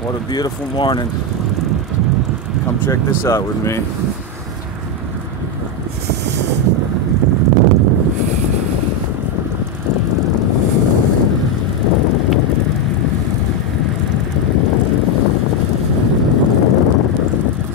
What a beautiful morning. Come check this out with me.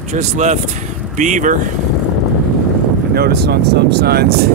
Just left Beaver. I noticed on some signs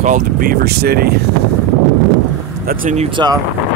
called the Beaver City. That's in Utah.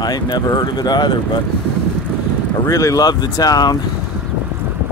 I ain't never heard of it either, but I really love the town.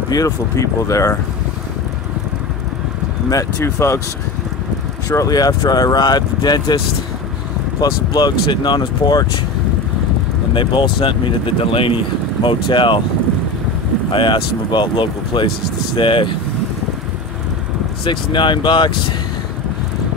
Beautiful people there. Met two folks shortly after I arrived, the dentist, plus a bloke sitting on his porch, and they both sent me to the Delaney Motel. I asked them about local places to stay. 69 bucks.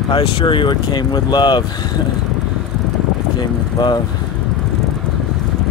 I assure you it came with love. it came with love.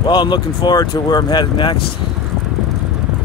Well, I'm looking forward to where I'm headed next.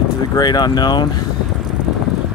Into the great unknown.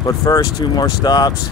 But first, two more stops.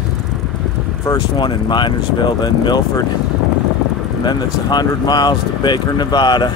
First one in Minersville, then Milford. And then it's 100 miles to Baker, Nevada.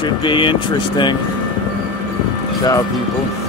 Should be interesting. Ciao, people.